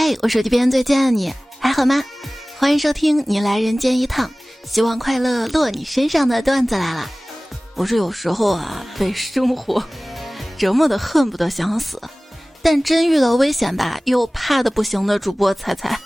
嗨，我手机边最贱的你还好吗？欢迎收听《你来人间一趟》，希望快乐落你身上的段子来了。我是有时候啊，被生活折磨的恨不得想死，但真遇到危险吧，又怕的不行的主播彩彩。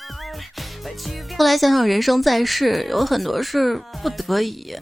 后来想想，人生在世，有很多事不得已，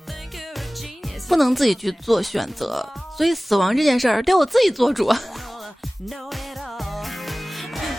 不能自己去做选择，所以死亡这件事儿得我自己做主。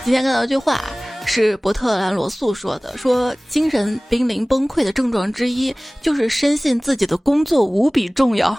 今天看到一句话，是伯特兰罗素说的：“说精神濒临崩溃的症状之一，就是深信自己的工作无比重要。”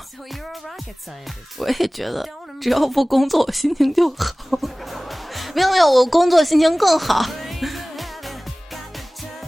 我也觉得，只要不工作，我心情就好。没有没有，我工作心情更好。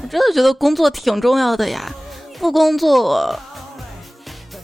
我真的觉得工作挺重要的呀，不工作，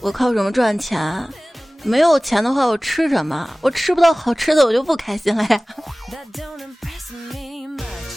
我靠什么赚钱？没有钱的话，我吃什么？我吃不到好吃的，我就不开心了呀。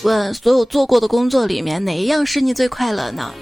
问所有做过的工作里面哪一样是你最快乐呢？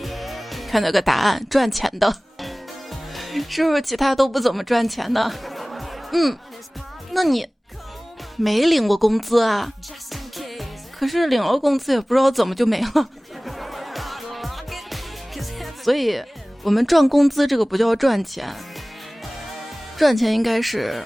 看到个答案，赚钱的，是不是其他都不怎么赚钱的？嗯，那你没领过工资啊？可是领了工资也不知道怎么就没了。所以，我们赚工资这个不叫赚钱，赚钱应该是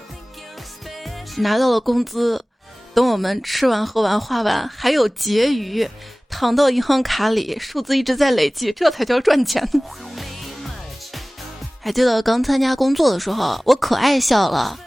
拿到了工资。等我们吃完、喝完、花完，还有结余，躺到银行卡里，数字一直在累计，这才叫赚钱。还记得刚参加工作的时候，我可爱笑了，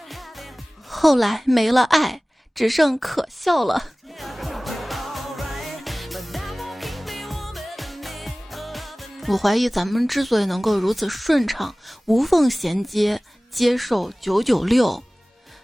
后来没了爱，只剩可笑了。我怀疑咱们之所以能够如此顺畅、无缝衔接，接受九九六，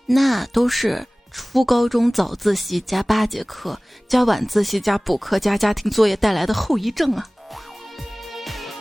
那都是。初高中早自习加八节课加晚自习加补课加家庭作业带来的后遗症啊！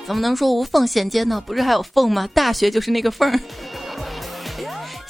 怎么能说无缝衔接呢？不是还有缝吗？大学就是那个缝儿。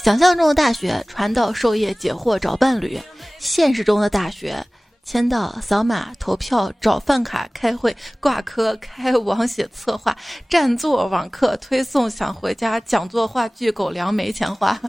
想象中的大学，传道授业解惑找伴侣；现实中的大学，签到扫码投票找饭卡开会挂科开网写策划占座网课推送想回家讲座话剧狗粮没钱花。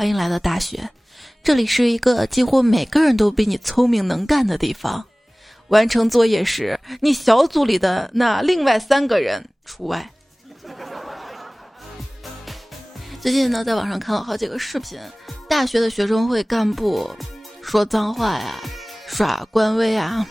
欢迎来到大学，这里是一个几乎每个人都比你聪明能干的地方。完成作业时，你小组里的那另外三个人除外。最近呢，在网上看了好几个视频，大学的学生会干部说脏话呀，耍官威啊。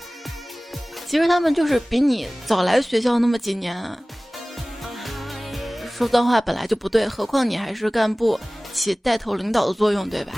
其实他们就是比你早来学校那么几年，说脏话本来就不对，何况你还是干部。起带头领导的作用，对吧？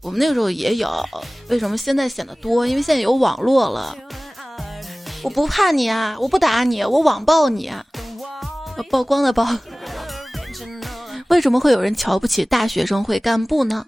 我们那个时候也有，为什么现在显得多？因为现在有网络了。我不怕你啊，我不打你，我网暴你啊！曝光的曝。为什么会有人瞧不起大学生会干部呢？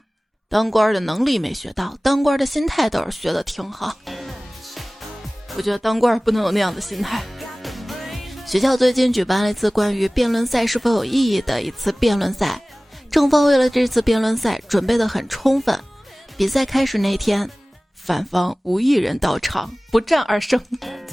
当官的能力没学到，当官的心态倒是学的挺好。我觉得当官不能有那样的心态。学校最近举办了一次关于辩论赛是否有意义的一次辩论赛。正方为了这次辩论赛准备的很充分，比赛开始那天，反方无一人到场，不战而胜。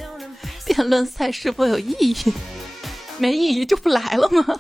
辩论赛是否有意义？没意义就不来了吗？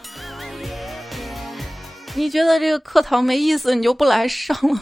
你觉得这个课堂没意思，你就不来上了？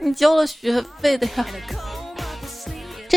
你交了学费的呀。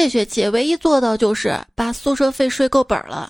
这学期唯一做到就是把宿舍费睡够本了，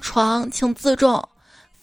床请自重，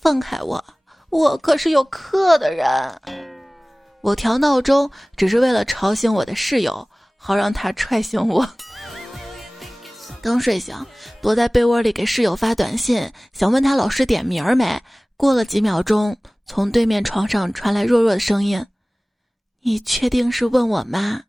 放开我。我可是有课的人，我调闹钟只是为了吵醒我的室友，好让他踹醒我。刚睡醒，躲在被窝里给室友发短信，想问他老师点名没。过了几秒钟，从对面床上传来弱弱的声音：“你确定是问我吗？”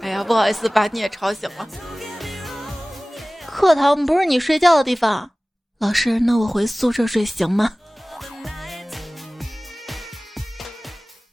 哎呀，不好意思，把你也吵醒了。课堂不是你睡觉的地方，老师，那我回宿舍睡行吗？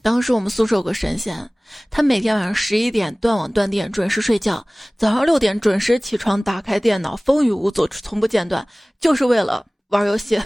当时我们宿舍有个神仙，他每天晚上十一点断网断电，准时睡觉，早上六点准时起床，打开电脑，风雨无阻，从不间断，就是为了玩游戏。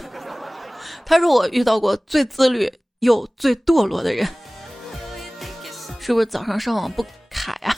他是我遇到过最自律又最堕落的人，是不是早上上网不卡呀？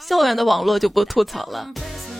校园的网络就不吐槽了，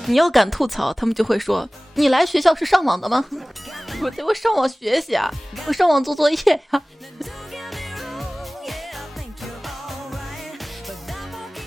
你要敢吐槽，他们就会说你来学校是上网的吗？我我上网学习啊，我上网做作业呀。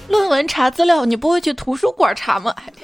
论文查资料，你不会去图书馆查吗？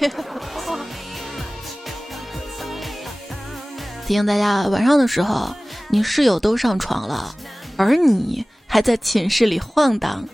提醒大家，晚上的时候，你室友都上床了，而你还在寝室里晃荡，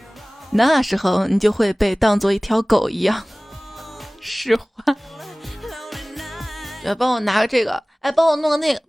那时候你就会被当做一条狗一样。使唤，来帮我拿个这个，哎，帮我弄个那个。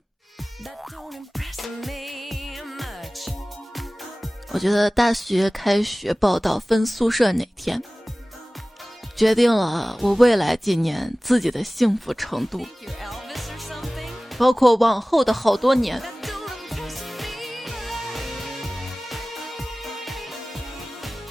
我觉得大学开学报到分宿舍那天，决定了我未来几年自己的幸福程度，包括往后的好多年。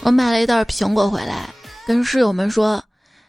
我买了一袋苹果回来，跟室友们说：“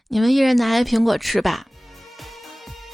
你们一人拿一苹果吃吧。”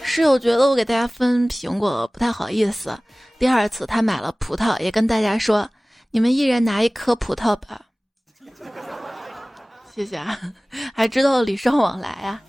室友觉得我给大家分苹果不太好意思，第二次他买了葡萄，也跟大家说。你们一人拿一颗葡萄吧，谢谢啊，还知道礼尚往来啊。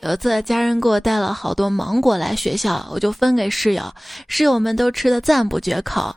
有一次家人给我带了好多芒果来学校，我就分给室友，室友们都吃的赞不绝口。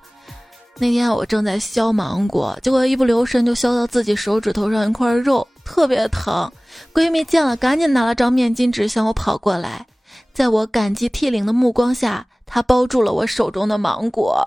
那天我正在削芒果，结果一不留神就削到自己手指头上一块肉，特别疼。闺蜜见了，赶紧拿了张面巾纸向我跑过来，在我感激涕零的目光下，她包住了我手中的芒果。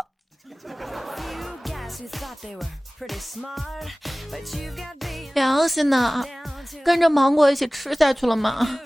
良心呢？跟着芒果一起吃下去了吗？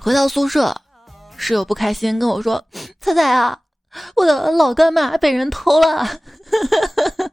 回到宿舍，室友不开心跟我说：“彩彩啊，我的老干妈被人偷了。”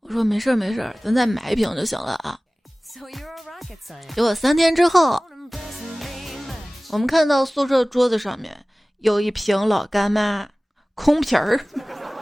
我说：“没事没事，咱再买一瓶就行了啊。”结果三天之后，我们看到宿舍桌子上面有一瓶老干妈。空瓶儿，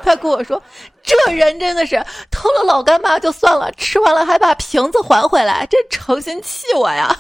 他跟我说：“这人真的是偷了老干妈就算了，吃完了还把瓶子还回来，这诚心气我呀！”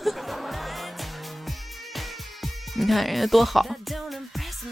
你看人家多好，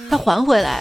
他还回来，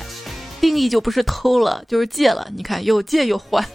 定义就不是偷了，就是借了。你看又借又还。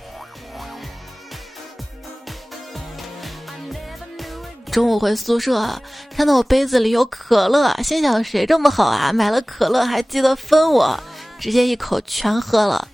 中午回宿舍，看到我杯子里有可乐，心想谁这么好啊，买了可乐还记得分我。直接一口全喝了，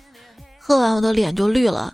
喝完我的脸就绿了。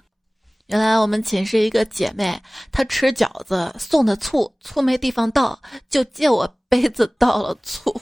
原来我们寝室一个姐妹，她吃饺子送的醋，醋没地方倒，就借我杯子倒了醋。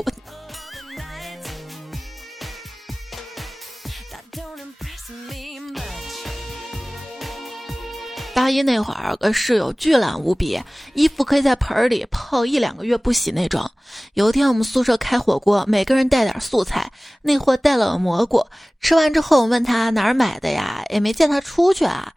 大一那会儿，个室友巨懒无比，衣服可以在盆里泡一两个月不洗那种。有一天我们宿舍开火锅，每个人带点素菜，那货带了蘑菇。吃完之后，我问他哪儿买的呀？也没见他出去啊。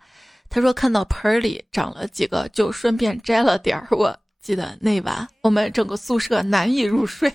他说看到盆里长了几个，就顺便摘了点儿。我记得那晚我们整个宿舍难以入睡。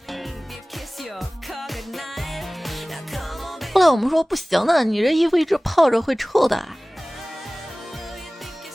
后来我们说不行的，你这衣服一直泡着会臭的。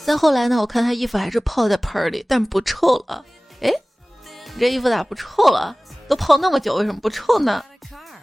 再后来呢？我看他衣服还是泡在盆里，但不臭了。哎，你这衣服咋不臭了？都泡那么久，为什么不臭呢？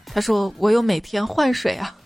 他说：“我有每天换水啊。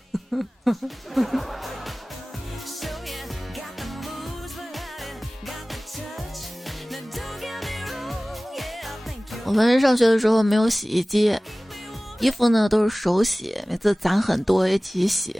我们上学的时候没有洗衣机，衣服呢都是手洗，每次攒很多一起洗。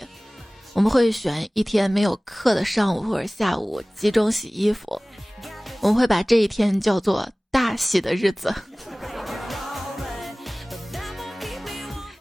我们会选一天没有课的上午或者下午集中洗衣服，我们会把这一天叫做大洗的日子。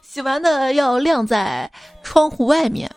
洗完的要晾在窗户外面，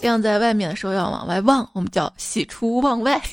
晾在外面的时候要往外望，我们叫喜出望外。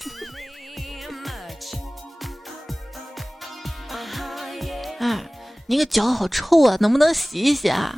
啊，你个脚好臭啊，能不能洗一洗啊？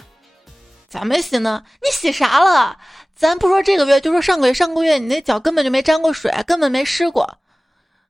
咋没洗呢？你洗啥了？咱不说这个月，就说上个月，上个月你那脚根本就没沾过水，根本没湿过。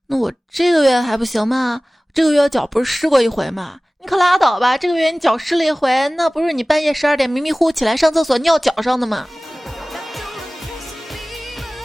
那我这个月还不行吗？这个月脚不是湿过一回吗？你可拉倒吧！这个月你脚湿了一回，那不是你半夜十二点迷迷糊起来上厕所尿脚上的吗？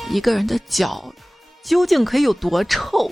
一个人的脚究竟可以有多臭？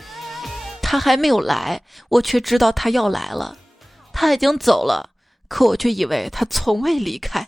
他还没有来，我却知道他要来了。他已经走了，可我却以为他从未离开。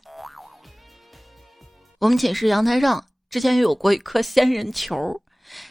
我们寝室阳台上之前有过一颗仙人球，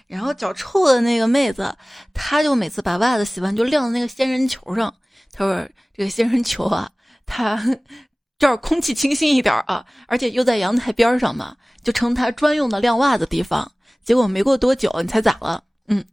然后脚臭的那个妹子，她就每次把袜子洗完就晾在那个仙人球上。她说：“这个仙人球啊，它这儿空气清新一点啊，而且又在阳台边上嘛，就成她专用的晾袜子地方。结果没过多久，你猜咋了？嗯，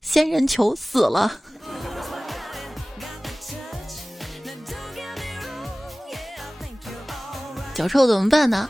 仙人球死了。脚臭怎么办呢？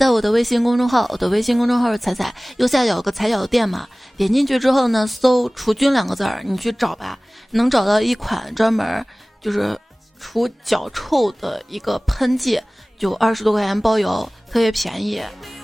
在我的微信公众号，我的微信公众号是踩踩，右下角有个踩脚店嘛，点进去之后呢，搜“除菌”两个字儿，你去找吧，能找到一款专门就是除脚臭的一个喷剂，就二十多块钱包邮，特别便宜。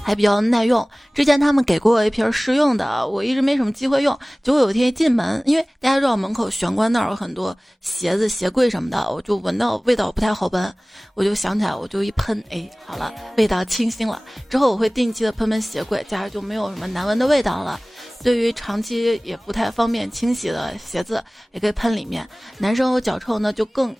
还比较耐用，之前他们给过我一瓶试用的，我一直没什么机会用。结果有一天一进门，因为大家知道门口玄关那儿有很多鞋子、鞋柜什么的，我就闻到味道不太好闻，我就想起来，我就一喷，哎，好了，味道清新了。之后我会定期的喷喷鞋柜，家里就没有什么难闻的味道了。对于长期也不太方便清洗的鞋子，也可以喷里面。男生有脚臭呢，就更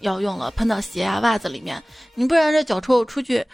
要用了，喷到鞋啊、袜子里面，你不然这脚臭出去。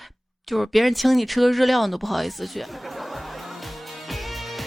就是别人请你吃个日料，你都不好意思去，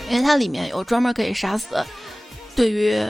因为它里面有专门可以杀死对于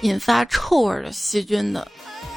引发臭味的细菌的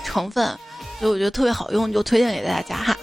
成分，所以我觉得特别好用，就推荐给大家哈。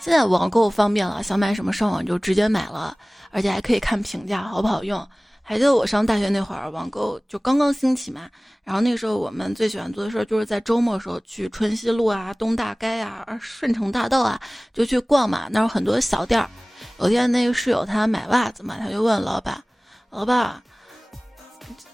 现在网购方便了，想买什么上网就直接买了，而且还可以看评价好不好用。还记得我上大学那会儿，网购就刚刚兴起嘛。然后那个时候，我们最喜欢做的事儿就是在周末时候去春熙路啊、东大街啊、顺城大道啊，就去逛嘛。那儿有很多小店儿。有天那个室友他买袜子嘛，他就问老板：“老板，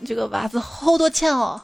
这个袜子好多钱哦？”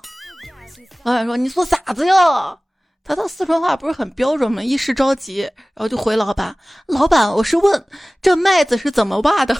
老板说：“你说啥子哟？”他的四川话不是很标准吗？一时着急，然后就回老板：“老板，我是问这麦子是怎么挖的。”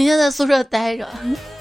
那天在宿舍待着，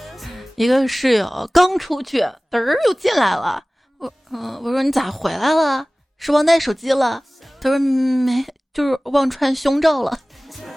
一个室友刚出去，嘚儿又进来了。我嗯，我说你咋回来了？是忘带手机了？他说没，就是忘穿胸罩了。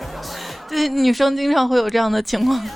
对，女生经常会有这样的情况，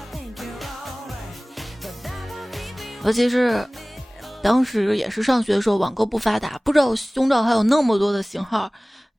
尤其是当时也是上学的时候，网购不发达，不知道胸罩还有那么多的型号。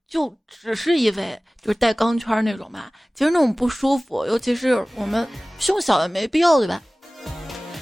就只是以为就是带钢圈那种嘛，其实那种不舒服，尤其是我们胸小也没必要，对吧？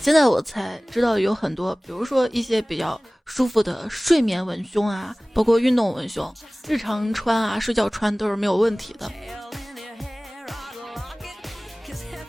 现在我才知道有很多，比如说一些比较舒服的睡眠文胸啊，包括运动文胸，日常穿啊、睡觉穿都是没有问题的。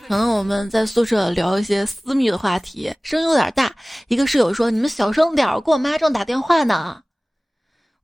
可能我们在宿舍聊一些私密的话题，声音有点大，一个室友说：“你们小声点，我给我妈正打电话呢。”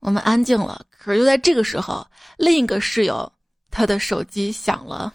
我们安静了，可是就在这个时候，另一个室友他的手机响了，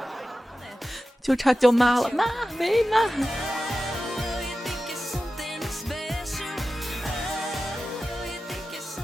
就差叫妈了，妈没妈。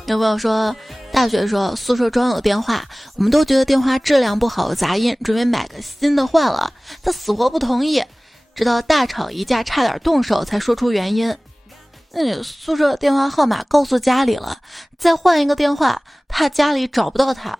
有朋友说，大学的时候宿舍装有电话，我们都觉得电话质量不好，杂音，准备买个新的换了，他死活不同意，直到大吵一架，差点动手，才说出原因。那你宿舍电话号码告诉家里了，再换一个电话，怕家里找不到他。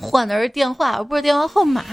换的是电话，而不是电话号码。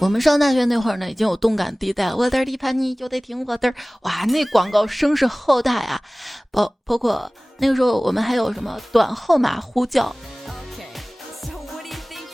我们上大学那会儿呢，已经有动感地带，我的地盘你就得听我的。哇，那广告声势浩大呀！包包括那个时候，我们还有什么短号码呼叫。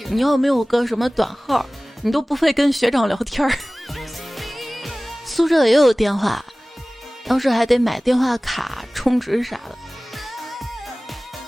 你要没有个什么短号，你都不会跟学长聊天儿。宿舍也有电话，当时还得买电话卡充值啥的。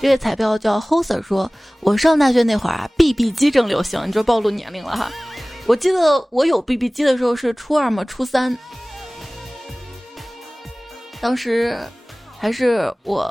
这位彩票叫 Hoser 说：“我上大学那会儿啊，BB 机正流行，你就暴露年龄了哈。我记得我有 BB 机的时候是初二嘛，初三。当时还是我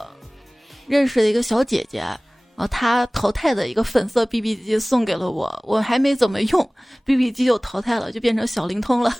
认识的一个小姐姐，然后她淘汰的一个粉色 BB 机送给了我，我还没怎么用，BB 机就淘汰了，就变成小灵通了。”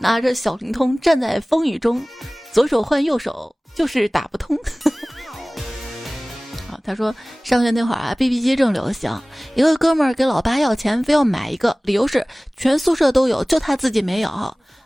拿着小灵通站在风雨中，左手换右手就是打不通。好，他说上学那会儿啊，BB 机正流行，一个哥们儿给老爸要钱，非要买一个，理由是全宿舍都有，就他自己没有。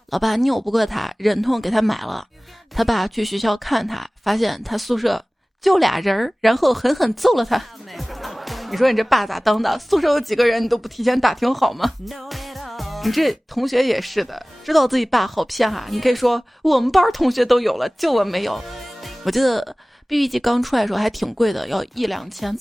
老爸拗不过他，忍痛给他买了。他爸去学校看他，发现他宿舍就俩人儿，然后狠狠揍了他。你说你这爸咋当的？宿舍有几个人，你都不提前打听好吗？你这同学也是的，知道自己爸好骗哈。你可以说我们班同学都有了，就我没有。我记得，BB 机刚出来的时候还挺贵的，要一两千。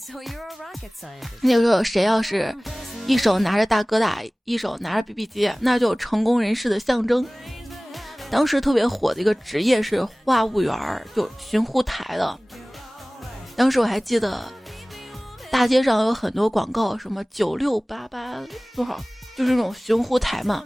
那个时候谁要是一手拿着大哥大，一手拿着 BB 机，那就成功人士的象征。当时特别火的一个职业是话务员，就巡呼台的。当时我还记得，大街上有很多广告，什么九六八八多少，就是那种寻呼台嘛。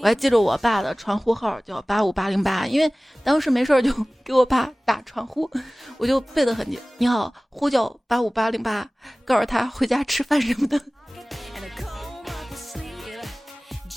我还记得我爸的传呼号叫八五八零八，因为当时没事儿就给我爸打传呼，我就背得很紧。你好，呼叫八五八零八，告诉他回家吃饭什么的。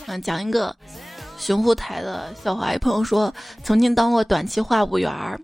嗯，讲一个。寻呼台的笑话，一朋友说曾经当过短期话务员儿，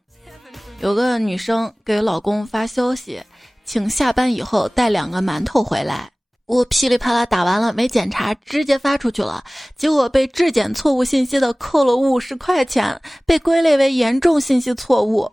有个女生给老公发消息，请下班以后带两个馒头回来。我噼里啪啦打完了，没检查，直接发出去了，结果被质检错误信息的扣了五十块钱，被归类为严重信息错误，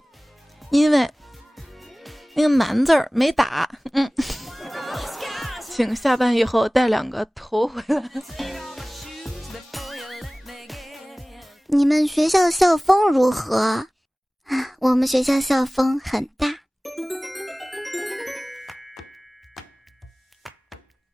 因为那个蛮字儿没打。嗯，请下班以后带两个头回来。你们学校校风如何？啊，我们学校校风很大。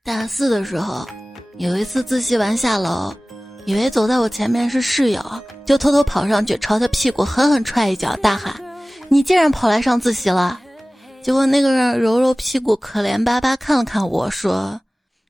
大四的时候，有一次自习完下楼，以为走在我前面是室友，就偷偷跑上去朝他屁股狠狠踹一脚，大喊：“你竟然跑来上自习了！”结果那个人揉揉屁股，可怜巴巴看了看我说：“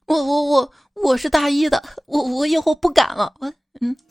我我我我是大一的，我我以后不敢了。”我嗯。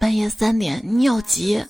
半夜三点尿急，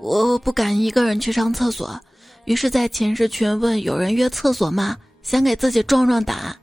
我不敢一个人去上厕所，于是，在寝室群问有人约厕所吗？想给自己壮壮胆。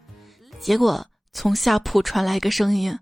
结果从下铺传来一个声音：“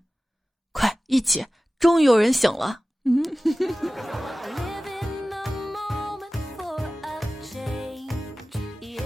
快一起！”终于有人醒了。嗯。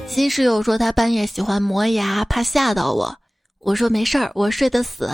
新室友说他半夜喜欢磨牙，怕吓到我。我说没事儿，我睡得死。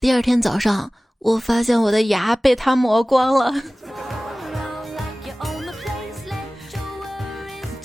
第二天早上，我发现我的牙被他磨光了。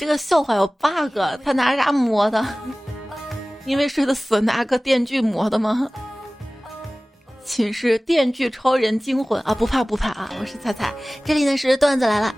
这个笑话有 bug，他拿啥磨的？因为睡得死，拿个电锯磨的吗？寝室电锯超人惊魂啊！不怕不怕啊！我是彩彩，这里呢是段子来了。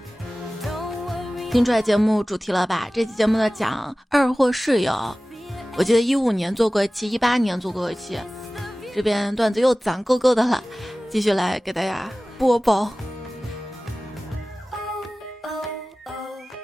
听出来节目主题了吧？这期节目呢讲二货室友。我记得一五年做过一期，一八年做过一期。这边段子又攒够够的了，继续来给大家播报。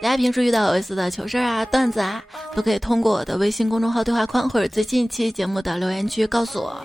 大家平时遇到有意思的糗事啊、段子啊，都可以通过我的微信公众号对话框或者最近一期节目的留言区告诉我。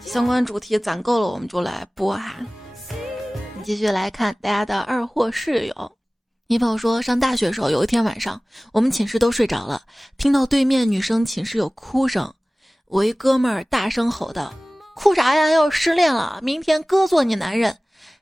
相关主题攒够了，我们就来播哈。你继续来看大家的二货室友。你朋友说，上大学时候有一天晚上，我们寝室都睡着了，听到对面女生寝室有哭声。我一哥们儿大声吼道：“哭啥呀？要失恋了，明天哥做你男人。”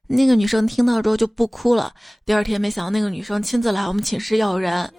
那个女生听到之后就不哭了。第二天，没想到那个女生亲自来我们寝室要人，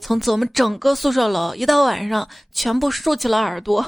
从此我们整个宿舍楼一到晚上全部竖起了耳朵。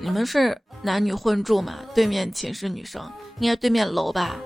你们是男女混住吗？对面寝室女生应该对面楼吧？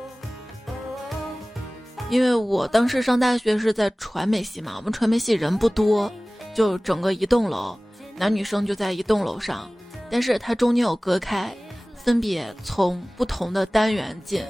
因为我当时上大学是在传媒系嘛，我们传媒系人不多。就整个一栋楼，男女生就在一栋楼上，但是它中间有隔开，分别从不同的单元进。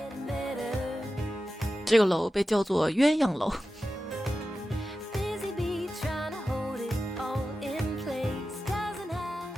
这个楼被叫做鸳鸯楼。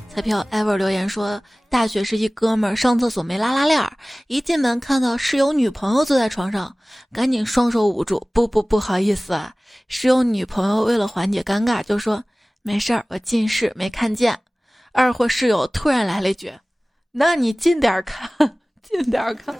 彩票 ever 留言说，大学时一哥们儿上厕所没拉拉链儿，一进门看到室友女朋友坐在床上，赶紧双手捂住，不不不好意思啊。室友女朋友为了缓解尴尬，就说。没事儿，我近视没看见。二货室友突然来了一句：“那你近点 看，近点看，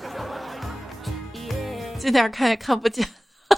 近点看也看不见，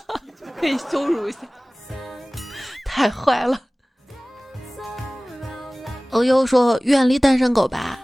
可以羞辱一下。”太坏了。欧优说：“远离单身狗吧，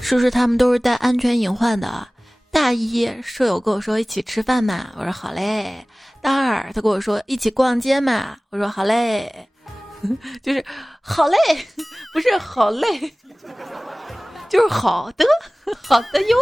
是不是他们都是带安全隐患的？”大一舍友跟我说：“一起吃饭嘛。”我说：“好嘞。”大二他跟我说：“一起逛街嘛。”我说：“好嘞。”就是好嘞，不是好累，就是好的，好的哟。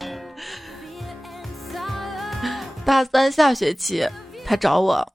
大三下学期，他找我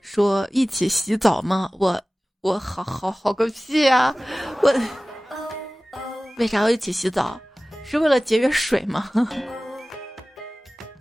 说一起洗澡吗？我我好好好个屁呀！我为啥要一起洗澡？是为了节约水吗？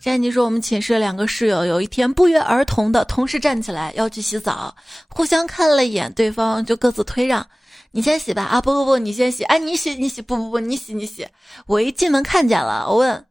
詹妮说，我们寝室两个室友有一天不约而同的同时站起来要去洗澡，互相看了一眼对方，就各自推让，你先洗吧。啊，不不不，你先洗。哎，你洗你洗，不不不，你洗你洗。我一进门看见了，我问，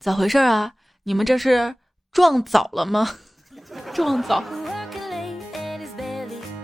咋回事啊？你们这是撞澡了吗？撞澡？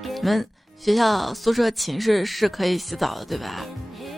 你们学校宿舍寝室是可以洗澡的，对吧？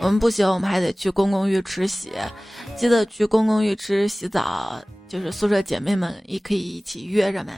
我们不行，我们还得去公共浴池洗。记得去公共浴池洗澡。就是宿舍姐妹们也可以一起约着嘛。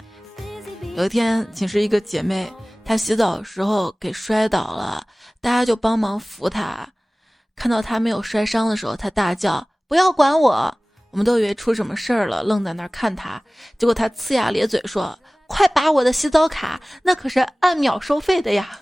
有一天寝室一个姐妹，她洗澡的时候给摔倒了，大家就帮忙扶他。看到他没有摔伤的时候，他大叫：“不要管我！”我们都以为出什么事儿了，愣在那儿看他。结果他呲牙咧嘴说：“快把我的洗澡卡，那可是按秒收费的呀！”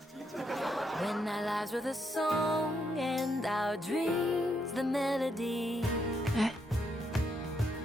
哎。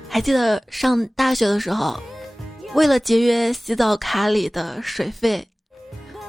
还记得上大学的时候，为了节约洗澡卡里的水费，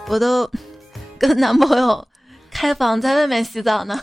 我都 跟男朋友开房在外面洗澡呢。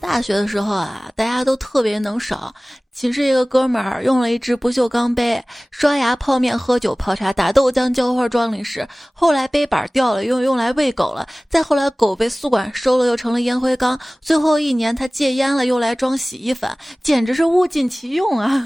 大学的时候啊，大家都特别能省。寝室一个哥们儿用了一只不锈钢杯，刷牙、泡面、喝酒、泡茶、打豆浆、浇花、装零食。后来杯板掉了，用用来喂狗了。再后来狗被宿管收了，又成了烟灰缸。最后一年他戒烟了，用来装洗衣粉，简直是物尽其用啊！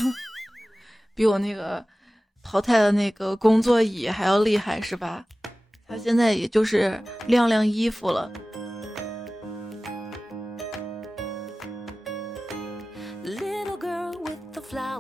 比我那个淘汰的那个工作椅还要厉害是吧？他现在也就是晾晾衣服了。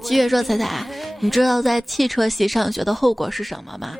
七月说：“彩彩，你知道在汽车系上学的后果是什么吗？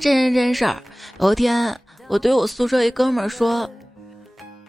真人真事儿。有一天，我对我宿舍一哥们儿说：‘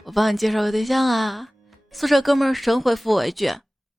我帮你介绍个对象啊。’宿舍哥们儿神回复我一句：‘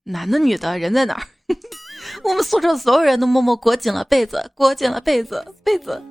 男的女的，人在哪儿？’ 我们宿舍所有人都默默裹紧了被子，裹紧了被子，被子。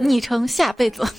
昵称下辈子。”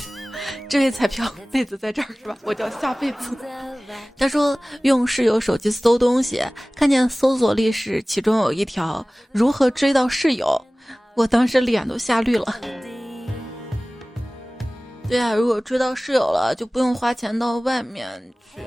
这位彩票被子在这儿是吧？我叫下辈子。他说用室友手机搜东西，看见搜索历史，其中有一条如何追到室友，我当时脸都吓绿了。对啊，如果追到室友了，就不用花钱到外面去，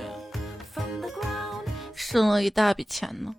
省了一大笔钱呢。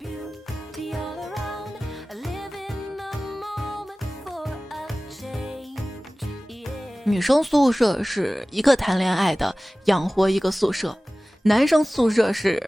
女生宿舍是一个谈恋爱的养活一个宿舍，男生宿舍是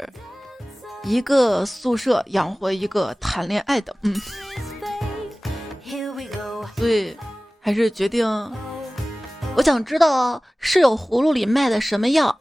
一个宿舍养活一个谈恋爱的。嗯，所以还是决定，我想知道室友葫芦里卖的什么药。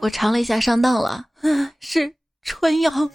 我尝了一下，上当了，是春药，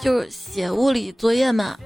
就是写物理作业嘛。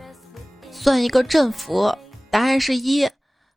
算一个振幅，答案是一。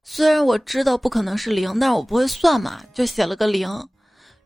虽然我知道不可能是零，但是我不会算嘛，就写了个零。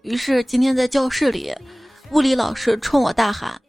于是今天在教室里，物理老师冲我大喊：“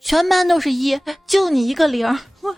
全班都是一，就你一个零。”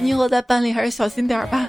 你以后在班里还是小心点吧。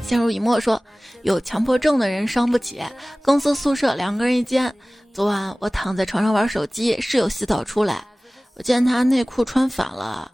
相濡以沫说：“有强迫症的人伤不起。公司宿舍两个人一间，昨晚我躺在床上玩手机，室友洗澡出来。”我见他内裤穿反了，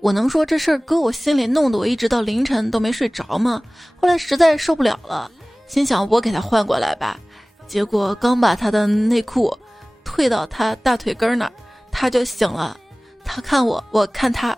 我能说这事儿搁我心里弄得我一直到凌晨都没睡着吗？后来实在受不了了，心想我给他换过来吧。结果刚把他的内裤退到他大腿根儿那儿，他就醒了。他看我，我看他，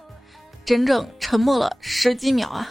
整整沉默了十几秒啊。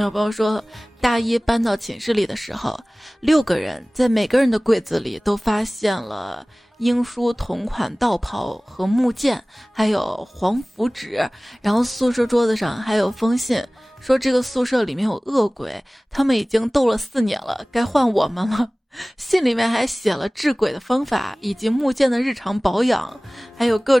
有朋友说。大一搬到寝室里的时候，六个人在每个人的柜子里都发现了英叔同款道袍和木剑，还有黄符纸。然后宿舍桌子上还有封信，说这个宿舍里面有恶鬼，他们已经斗了四年了，该换我们了。信里面还写了治鬼的方法，以及木剑的日常保养，还有各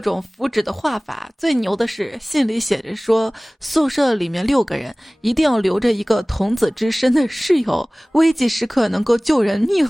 种符纸的画法。最牛的是，信里写着说，宿舍里面六个人一定要留着一个童子之身的室友，危急时刻能够救人命。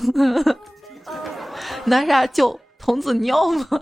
拿啥救？童子尿吗？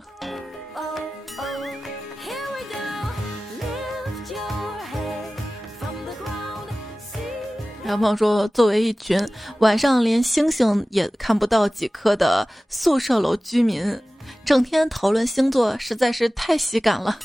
然后朋友说，作为一群晚上连星星也看不到几颗的宿舍楼居民，整天讨论星座实在是太喜感了。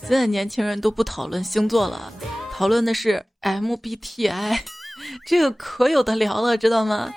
现在年轻人都不讨论星座了，讨论的是 MBTI，这个可有的聊了，知道吗？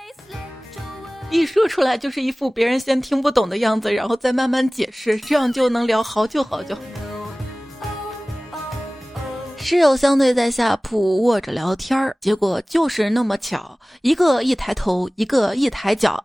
一说出来就是一副别人先听不懂的样子，然后再慢慢解释，这样就能聊好久好久。室友相对在下铺卧着聊天儿，结果就是那么巧，一个一抬头，一个一抬脚，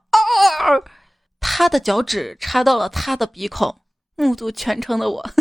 他的脚趾插到了他的鼻孔，目睹全程的我。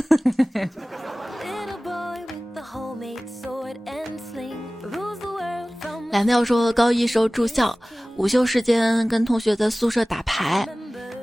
蓝调说，高一时候住校，午休时间跟同学在宿舍打牌，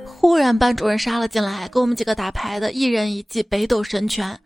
忽然班主任杀了进来，跟我们几个打牌的，一人一记北斗神拳。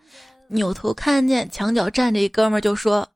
扭头看见墙角站着一哥们儿，就说：“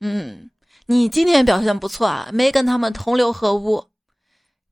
嗯，你今天表现不错啊，没跟他们同流合污。”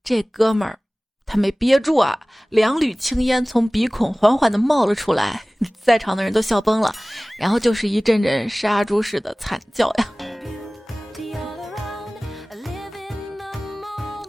这哥们儿他没憋住啊，两缕青烟从鼻孔缓缓的冒了出来，在场的人都笑崩了，然后就是一阵阵杀猪似的惨叫呀。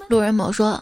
路人某说：“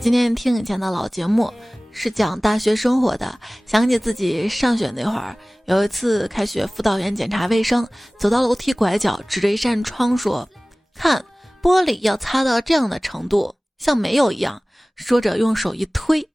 今天听以前的老节目。”是讲大学生活的，想起自己上学那会儿，有一次开学，辅导员检查卫生，走到楼梯拐角，指着一扇窗说：“看，玻璃要擦到这样的程度，像没有一样。”说着用手一推，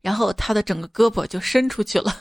然后他的整个胳膊就伸出去了。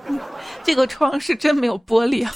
这个窗是真没有玻璃啊！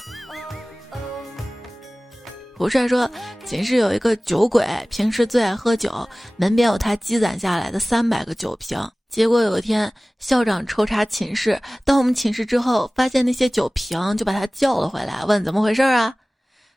胡帅说，寝室有一个酒鬼，平时最爱喝酒，门边有他积攒下来的三百个酒瓶。结果有一天，校长抽查寝室，到我们寝室之后，发现那些酒瓶，就把他叫了回来，问怎么回事啊？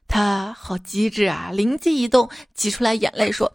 他好机智啊，灵机一动，挤出来眼泪说：“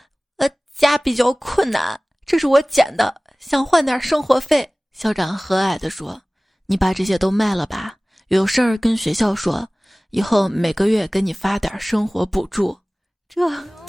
呃，家比较困难，这是我捡的，想换点生活费。”校长和蔼地说：“你把这些都卖了吧，有事儿跟学校说，以后每个月给你发点生活补助。”这。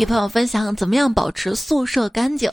一朋友分享怎么样保持宿舍干净。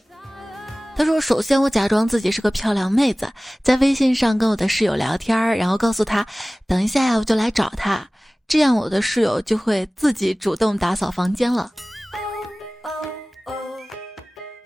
他说：“首先，我假装自己是个漂亮妹子，在微信上跟我的室友聊天，然后告诉他，等一下呀，我就来找他。这样，我的室友就会自己主动打扫房间了。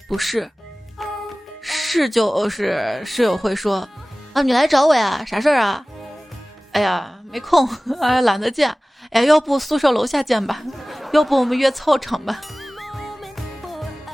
不是，是就是室友会说，啊，你来找我呀，啥事儿啊？哎呀，没空，哎，懒得见。哎，要不宿舍楼下见吧？要不我们约操场吧？”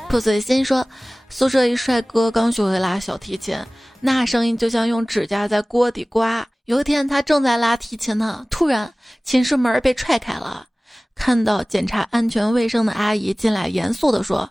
破碎心说，宿舍一帅哥刚学会拉小提琴，那声音就像用指甲在锅底刮。有一天，他正在拉提琴呢，突然寝室门被踹开了，看到检查安全卫生的阿姨进来，严肃地说：“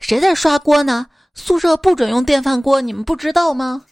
谁在刷锅呢？宿舍不准用电饭锅，你们不知道吗？”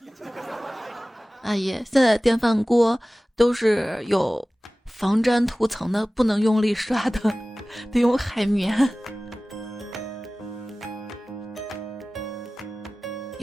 阿姨，现在电饭锅都是有防粘涂层的，不能用力刷的，得用海绵。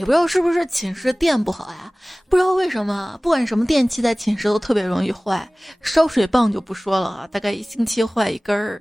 也不知道是不是寝室电不好呀？不知道为什么，不管什么电器在寝室都特别容易坏。烧水棒就不说了啊，大概一星期坏一根儿；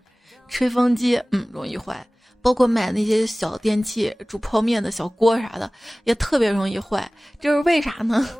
吹风机，嗯，容易坏。包括买那些小电器，煮泡面的小锅啥的，也特别容易坏。这是为啥呢？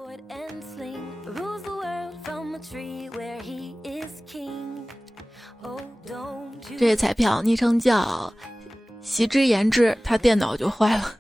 这彩票昵称叫“习之言之”，他电脑就坏了。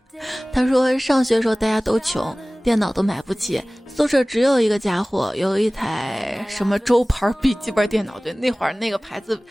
他说：“上学时候大家都穷，电脑都买不起，宿舍只有一个家伙有一台什么周牌笔记本电脑。对，那会儿那个牌子，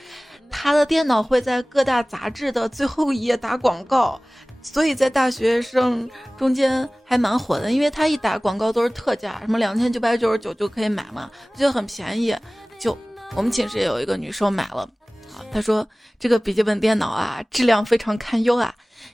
他的电脑会在各大杂志的最后一页打广告，所以在大学生中间还蛮火的。因为他一打广告都是特价，什么两千九百九十九就可以买嘛，就很便宜。就我们寝室也有一个女生买了，啊，她说这个笔记本电脑啊，质量非常堪忧啊。”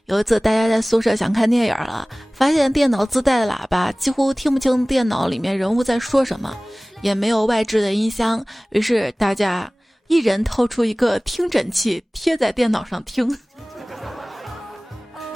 有一次，大家在宿舍想看电影了，发现电脑自带的喇叭几乎听不清电脑里面人物在说什么，也没有外置的音箱，于是大家一人掏出一个听诊器贴在电脑上听。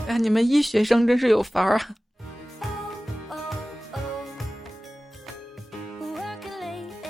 哎，你们医学生真是有法儿啊！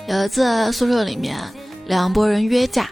有一次宿舍里面两拨人约架。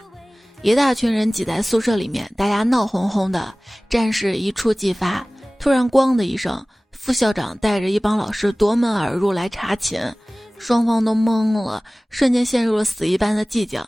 一大群人挤在宿舍里面，大家闹哄哄的，战事一触即发。突然，咣的一声，副校长带着一帮老师夺门而入来查寝，双方都懵了，瞬间陷入了死一般的寂静。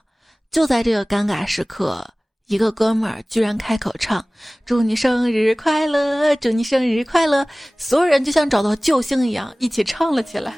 就在这个尴尬时刻，一个哥们儿居然开口唱：“祝你生日快乐，祝你生日快乐！”所有人就像找到救星一样，一起唱了起来。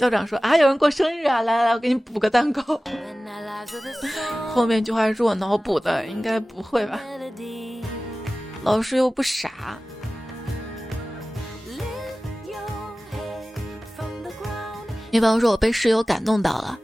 校长说：“啊，有人过生日啊，来来来，我给你补个蛋糕。”后面一句话是我脑补的，应该不会吧？老师又不傻。你比方说，我被室友感动到了，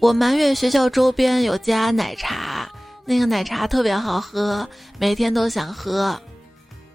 我埋怨学校周边有家奶茶，那个奶茶特别好喝，每天都想喝。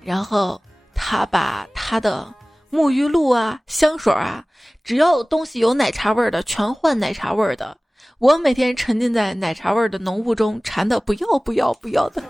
然后他把他的沐浴露啊、香水啊，只要东西有奶茶味儿的，全换奶茶味儿的。我每天沉浸在奶茶味儿的浓雾中，馋的不要不要不要的。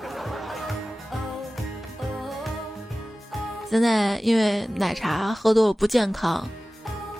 现在因为奶茶喝多了不健康。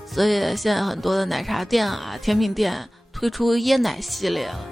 所以现在很多的奶茶店啊、甜品店推出椰奶系列了。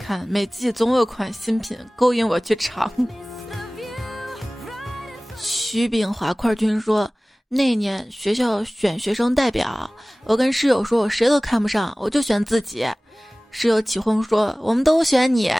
看每季总有款新品勾引我去尝。曲炳华块军说，那年学校选学生代表，我跟室友说我谁都看不上，我就选自己。室友起哄说我们都选你，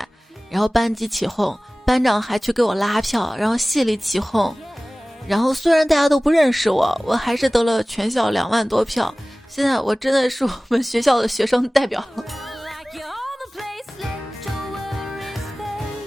然后班级起哄，班长还去给我拉票，然后系里起哄。然后虽然大家都不认识我，我还是得了全校两万多票。现在我真的是我们学校的学生代表。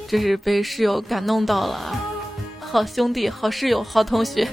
这是被室友感动到了，好兄弟、好室友、好同学。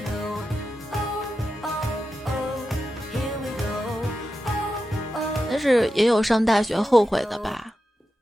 但是也有上大学后悔的吧？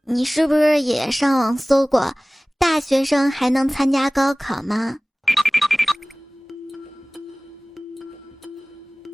你是不是也上网搜过，大学生还能参加高考吗？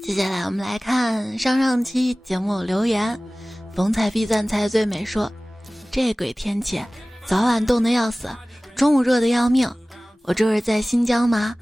接下来我们来看上上期节目留言，逢彩必赞才最美说：“这鬼天气，早晚冻得要死，中午热得要命。我这是在新疆吗？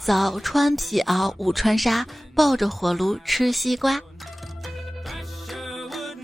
早穿皮袄，午穿纱，抱着火炉吃西瓜。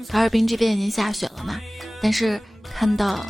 哈尔滨这边已经下雪了嘛，但是看到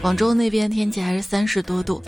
广州那边天气还是三十多度。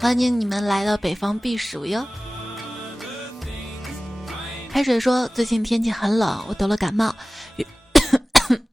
欢迎你们来到北方避暑哟。”开水说：“最近天气很冷，我得了感冒。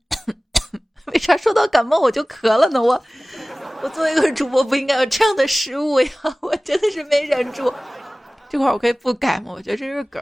为啥说到感冒我就咳了呢？我，我作为一个主播不应该有这样的失误呀！我真的是没忍住。这块我可以不改吗？我觉得这是梗。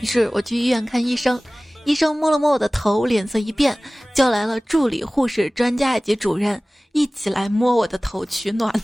于是我去医院看医生，医生摸了摸我的头，脸色一变，叫来了助理、护士、专家以及主任，一起来摸我的头取暖。”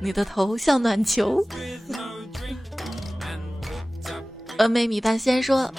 你的头像暖球。峨眉米饭先说：“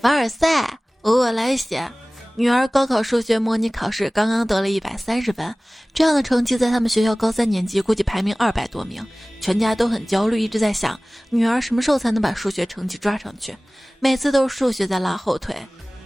凡尔赛，偶尔来写。女儿高考数学模拟考试刚刚得了一百三十分，这样的成绩在他们学校高三年级估计排名二百多名，全家都很焦虑，一直在想女儿什么时候才能把数学成绩抓上去。每次都是数学在拉后腿，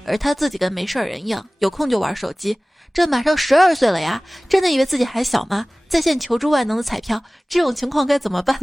而他自己跟没事人一样，有空就玩手机。”这马上十二岁了呀，真的以为自己还小吗？在线求助万能的彩票，这种情况该怎么办？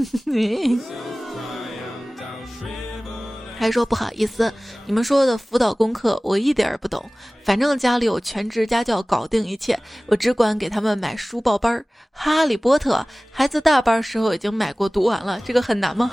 还说不好意思，你们说的辅导功课我一点儿不懂，反正家里有全职家教搞定一切，我只管给他们买书报班儿。哈利波特，孩子大班时候已经买过读完了，这个很难吗？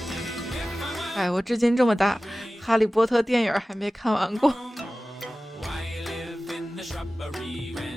哎，我至今这么大，哈利波特电影还没看完过。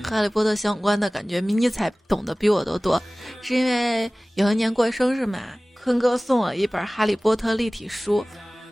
哈利波特相关的感觉，迷你彩懂得比我都多，是因为有一年过生日嘛，坤哥送我一本哈利波特立体书，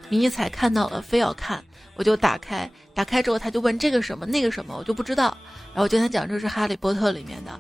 迷彩看到了，非要看，我就打开，打开之后他就问这个什么那个什么，我就不知道，然后我跟他讲这是哈利波特里面的，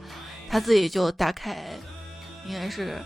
他自己就打开，应该是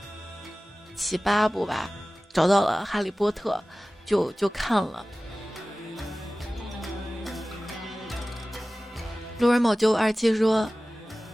七八部吧，找到了哈利波特，就就看了。路人某九二七说：“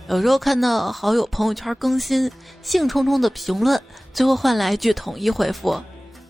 有时候看到好友朋友圈更新，兴冲冲的评论，最后换来一句统一回复，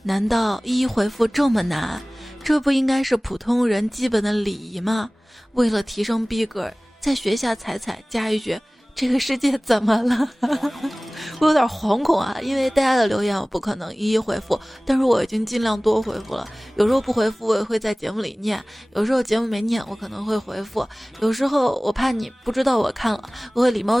难道一一回复这么难？这不应该是普通人基本的礼仪吗？为了提升逼格，再学一下彩彩，加一句。”这个世界怎么了？我有点惶恐啊，因为大家的留言我不可能一一回复，但是我已经尽量多回复了。有时候不回复，我也会在节目里念；有时候节目没念，我可能会回复。有时候我怕你不知道我看了，我会礼貌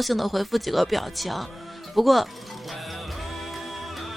性的回复几个表情。不过，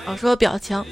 我说表情，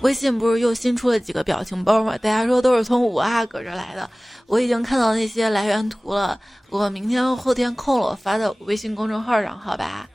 微信不是又新出了几个表情包吗？大家说都是从五阿哥这来的，我已经看到那些来源图了。我明天后天空了，我发到微信公众号上，好吧？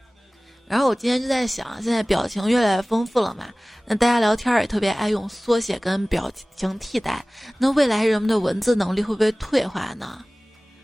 然后我今天就在想，现在表情越来越丰富了嘛，那大家聊天也特别爱用缩写跟表情替代，那未来人们的文字能力会不会退化呢？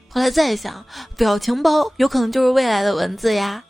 后来再想，表情包有可能就是未来的文字呀。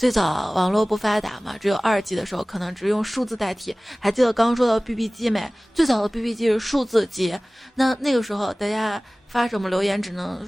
最早网络不发达嘛，只有二 G 的时候，可能只用数字代替。还记得刚刚说到 BB 机没？最早的 BB 机是数字机，那那个时候大家发什么留言，只能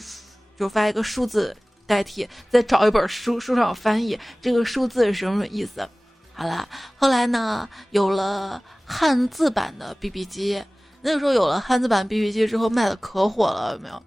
就发一个数字代替，再找一本书，书上翻译，这个数字是什么意思？好了，后来呢，有了汉字版的 BB 机，那个时候有了汉字版 BB 机之后，卖的可火了，有没有？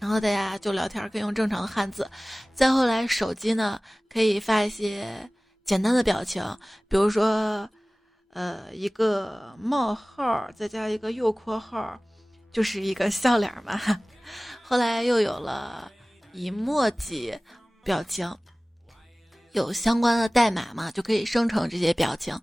然后大家就聊天可以用正常的汉字，再后来手机呢可以发一些简单的表情，比如说，呃一个冒号再加一个右括号，就是一个笑脸嘛。后来又有了 emoji 表情，有相关的代码嘛，就可以生成这些表情。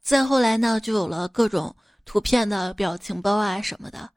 再后来呢，就有了各种图片的表情包啊什么的。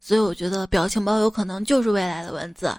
所以我觉得表情包有可能就是未来的文字，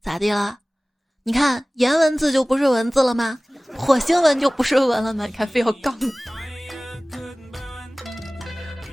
咋地了？你看颜文字就不是文字了吗？火星文就不是文了吗？你看非要杠，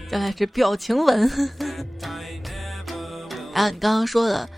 将来是表情文。啊，你刚刚说的，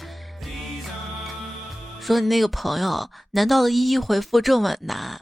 说你那个朋友，难道一一回复这么难？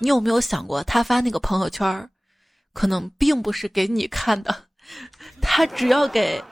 你有没有想过，他发那个朋友圈，可能并不是给你看的？他只要给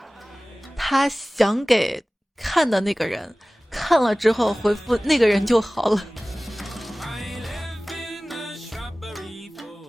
他想给看的那个人看了之后回复那个人就好了。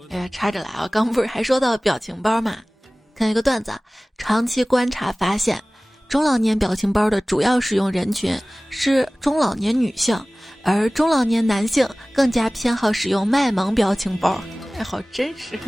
哎呀，插着来啊！刚不是还说到表情包嘛？看一个段子，长期观察发现，中老年表情包的主要使用人群是中老年女性，而中老年男性更加偏好使用卖萌表情包。哎，好真实。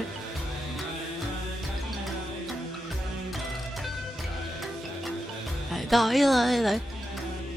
到哎了哎了，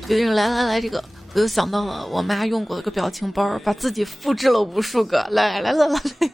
决定来来来，这个我又想到了我妈用过的个表情包，把自己复制了无数个。来来来来来，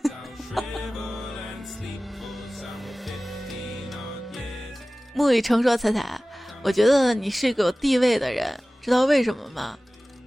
木已成说彩彩，我觉得你是一个有地位的人，知道为什么吗？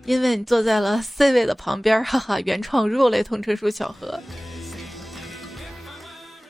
因为你坐在了 C 位的旁边，哈哈，原创肉类同车书巧合。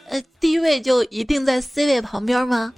呃，地位就一定在 C 位旁边吗？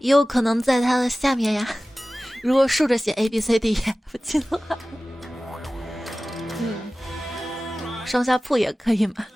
也有可能在它的下面呀。如果竖着写 A B C D E F G 的话，嗯，上下铺也可以嘛，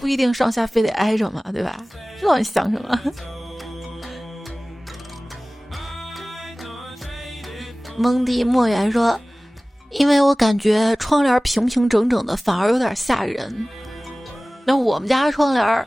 不一定上下非得挨着嘛，对吧？知道你想什么？蒙蒂莫言说：“因为我感觉窗帘平平整整的，反而有点吓人。那我们家窗帘。”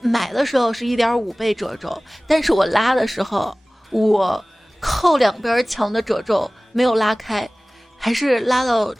买的时候是一点五倍褶皱，但是我拉的时候，我靠两边墙的褶皱没有拉开，还是拉到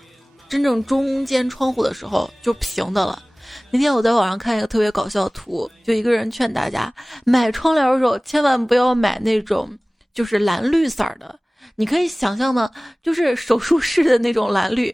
真正中间窗户的时候就平的了。那天我在网上看一个特别搞笑的图，就一个人劝大家买窗帘的时候千万不要买那种就是蓝绿色的，你可以想象吗？就是手术室的那种蓝绿，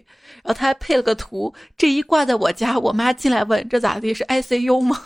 然后他还配了个图，这一挂在我家，我妈进来问这咋地？是 ICU 吗？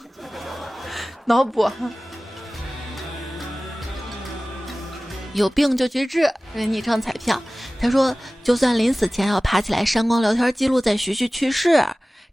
脑补，有病就去治。给昵称彩票，他说：“就算临死前要爬起来删光聊天记录，再徐徐去世。”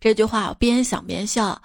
这句话我边想边笑，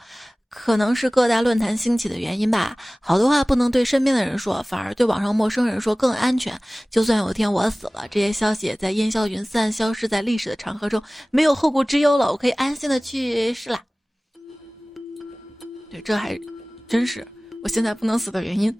可能是各大论坛兴起的原因吧。好多话不能对身边的人说，反而对网上陌生人说更安全。就算有一天我死了，这些消息也在烟消云散，消失在历史的长河中，没有后顾之忧了，我可以安心的去世了。对，这还。真是，我现在不能死的原因。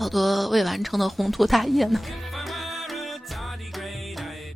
好多未完成的宏图大业呢。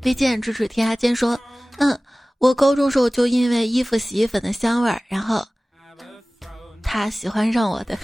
飞剑咫尺天涯间说：“嗯，我高中时候就因为衣服洗衣粉的香味儿，然后他喜欢上我的。”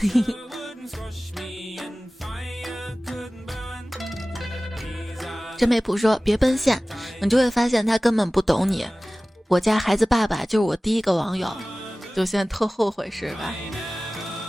真美普说：“别奔现，你就会发现他根本不懂你。”我家孩子爸爸就是我第一个网友，就现在特后悔是吧？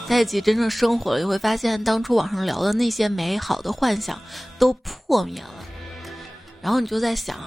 在一起真正生活了，就会发现当初网上聊的那些美好的幻想都破灭了。然后你就在想，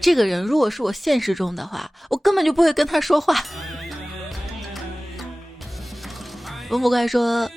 这个人如果是我现实中的话，我根本就不会跟他说话。文不怪说，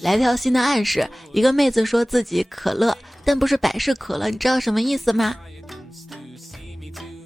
来条新的暗示，一个妹子说自己可乐，但不是百事可乐，你知道什么意思吗？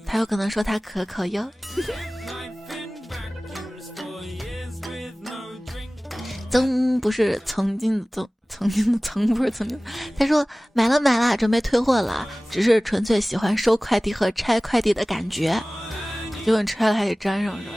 他有可能说他可可哟。曾不是曾经的曾，曾经的曾不是曾经。他说买了买了，准备退货了，只是纯粹喜欢收快递和拆快递的感觉。结果拆了还得粘上是吧？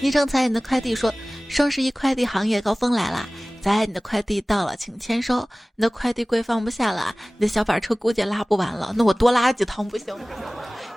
昵称彩你的快递说双十一快递行业高峰来了，仔你的快递到了，请签收。你的快递柜放不下了，你的小板车估计拉不完了，那我多拉几趟不行吗？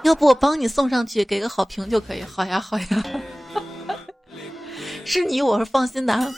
要不我帮你送上去，给个好评就可以。好呀好呀，是你我是放心的。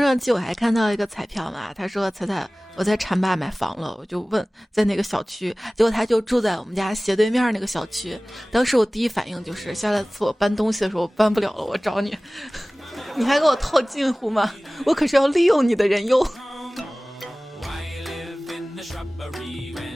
上上期我还看到一个彩票嘛，他说彩彩我在浐灞买房了，我就问在哪个小区，结果他就住在我们家斜对面那个小区。当时我第一反应就是下次我搬东西的时候我搬不了了，我找你，你还给我套近乎吗？我可是要利用你的人哟。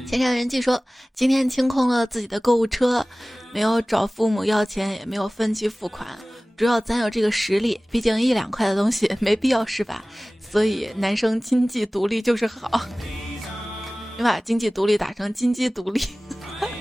前上人记说今天清空了自己的购物车，没有找父母要钱，也没有分期付款。主要咱有这个实力，毕竟一两块的东西没必要是吧？所以男生经济独立就是好。你把经济独立打成金鸡独立，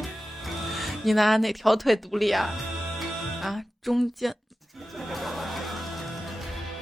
你拿哪条腿独立啊？啊，中间。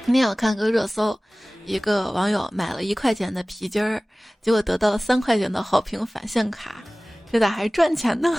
今天我看个热搜，一个网友买了一块钱的皮筋儿，结果得到三块钱的好评返现卡，这咋还赚钱呢？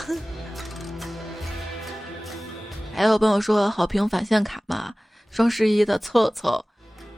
还有朋友说好评返现卡嘛，双十一的凑凑，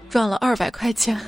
赚了二百块钱。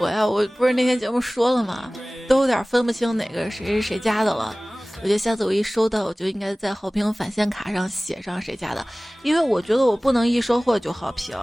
我呀，我不是那天节目说了吗？都有点分不清哪个谁是谁家的了。我觉得下次我一收到，我就应该在好评返现卡上写上谁家的，因为我觉得我不能一收货就好评，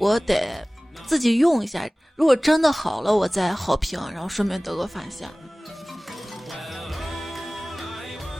我得自己用一下。如果真的好了，我再好评，然后顺便得个返现。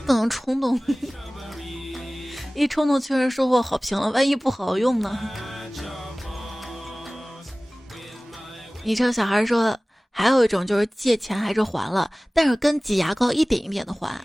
不能冲动，一冲动确实收获好评了，万一不好用呢？昵称小孩说，还有一种就是借钱还是还了，但是跟挤牙膏一点一点的还，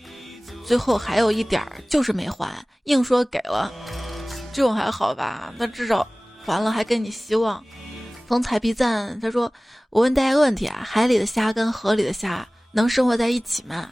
最后还有一点儿就是没还，硬说给了，这种还好吧？那至少还了，还给你希望。风采必赞，他说：“我问大家个问题啊，海里的虾跟河里的虾能生活在一起吗？”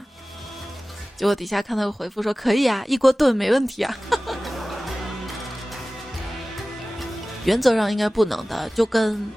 结果底下看到个回复说可以啊，一锅炖没问题啊。原则上应该不能的，就跟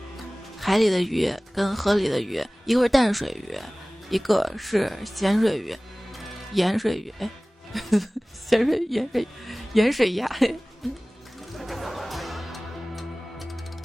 海里的鱼跟河里的鱼，一个是淡水鱼，一个是咸水鱼，盐水鱼，哎，咸水盐水盐水鸭，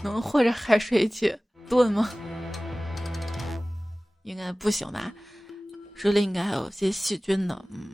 能和着海水一起炖吗？应该不行吧。这里应该还有些细菌呢，嗯。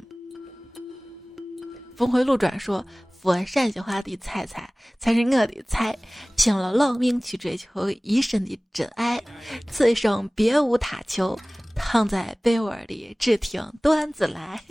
峰回路转说：“佛山雪花的菜菜才是我的菜，拼了老命去追求一生的真爱，此生别无他求，躺在被窝里只听段子来。”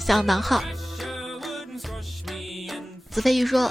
相当好。子飞鱼说：“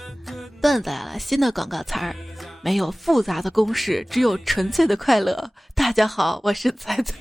段子来了，新的广告词儿。”没有复杂的公式，只有纯粹的快乐。大家好，我是彩彩。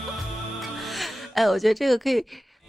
哎，我觉得这个可以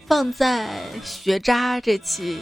放在学渣这期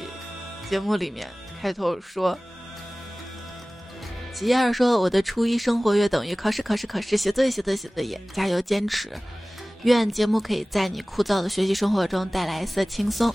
节目里面开头说。吉二说：“我的初一生活约等于考试，考试，考试，写作业，写作业，写作业，加油，坚持。愿节目可以在你枯燥的学习生活中带来一丝轻松。”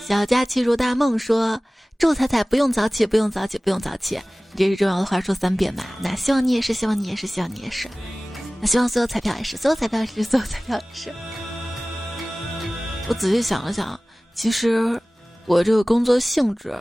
小佳期如大梦说。祝彩彩不用早起，不用早起，不用早起，这是重要的话说三遍吧。那希望你也是，希望你也是，希望你也是。那希望所有彩票也是，所有彩票也是，所有彩票也是。我仔细想了想，其实我这个工作性质，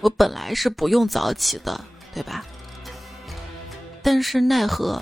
我本来是不用早起的，对吧？但是奈何，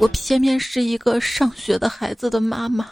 我偏偏是一个上学的孩子的妈妈，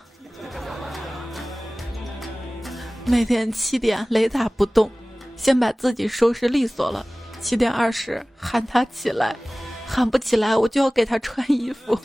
每天七点雷打不动。先把自己收拾利索了，七点二十喊他起来，喊不起来我就要给他穿衣服。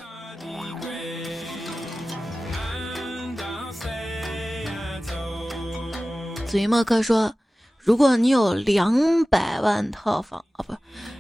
嘴莫克说：“如果你有两百万套房啊，不，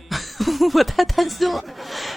我太贪心了。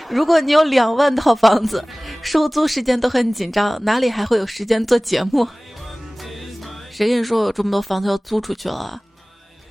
如果你有两万套房子，收租时间都很紧张，哪里还会有时间做节目？谁跟你说我有这么多房子要租出去了？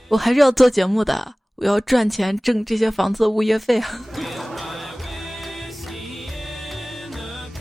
我还是要做节目的，我要赚钱挣这些房子的物业费啊。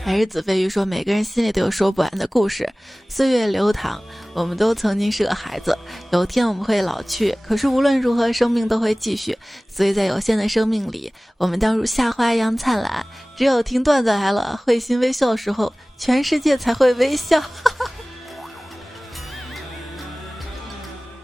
还是子飞鱼说，每个人心里都有说不完的故事。岁月流淌，我们都曾经是个孩子，有天我们会老去。可是无论如何，生命都会继续。所以在有限的生命里，我们当如夏花一样灿烂。只有听段子来了，会心微笑的时候，全世界才会微笑。哈 哈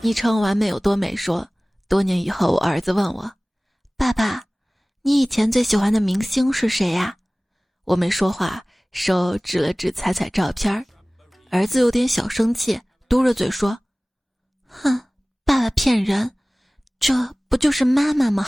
昵称完美有多美说，多年以后，我儿子问我：“爸爸，你以前最喜欢的明星是谁呀？”我没说话，手指了指彩彩照片儿，儿子有点小生气，嘟着嘴说：“哼，爸爸骗人，这不就是妈妈吗？”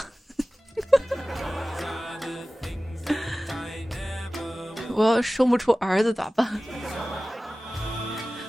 我要生不出儿子咋办？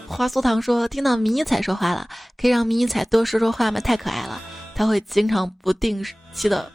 花酥糖说：“听到迷彩说话了，可以让迷彩多说说话吗？太可爱了，他会经常不定期的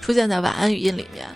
出现在晚安语音里面。”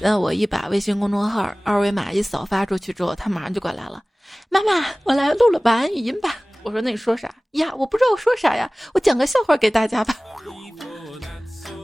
那我一把微信公众号二维码一扫发出去之后，他马上就过来了。妈妈，我来录了晚安语音吧。我说那你说啥呀？我不知道我说啥呀。我讲个笑话给大家吧。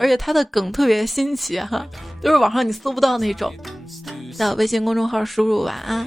而且他的梗特别新奇哈，都是网上你搜不到那种。在我微信公众号输入晚安，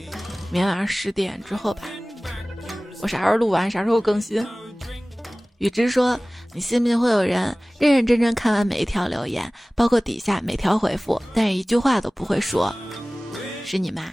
明天晚上十点之后吧。我啥时候录完，啥时候更新？雨之说。你信不信会有人认认真真看完每一条留言，包括底下每条回复，但是一句话都不会说？是你吗？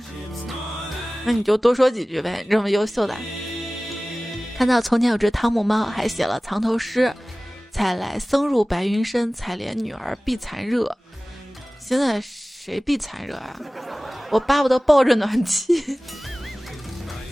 那你就多说几句呗，这么优秀的。看到从前有只汤姆猫，还写了藏头诗：“采来僧入白云深，采莲女儿避残热。”现在谁避残热啊？我巴不得抱着暖气。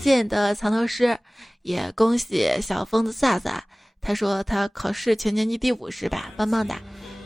谢谢你的藏头诗，也恭喜小疯子萨萨。他说他考试全年级第五是吧？棒棒的。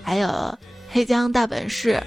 还有黑江大本事，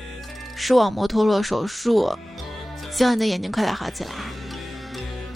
视网膜脱落手术，希望你的眼睛快点好起来，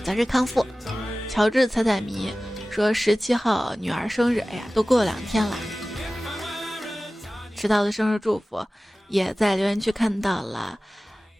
早日康复。乔治彩彩迷说十七号女儿生日，哎呀，都过了两天了。迟到的生日祝福也在留言区看到了。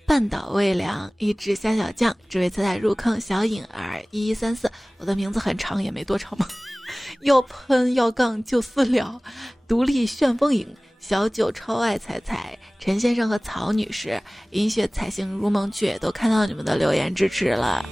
半岛未凉，一只虾小酱，只为彩彩入坑。小颖儿一一三四，我的名字很长，也没多长嘛。要喷要杠就私聊，独立旋风影小九超爱彩彩，陈先生和曹女士，银雪彩星如梦去，都看到你们的留言支持了，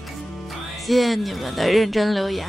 谢谢你们的认真留言。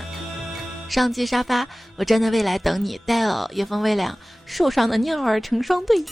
上期沙发，我站在未来等你。戴尔夜风微凉，树上的鸟儿成双对。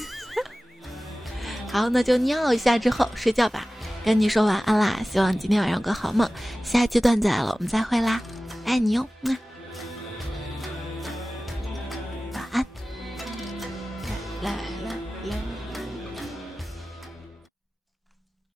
好，那就尿一下之后睡觉吧，跟你说晚安啦。希望今天晚上有个好梦。下期段子来了，我们再会啦，爱你哟，么。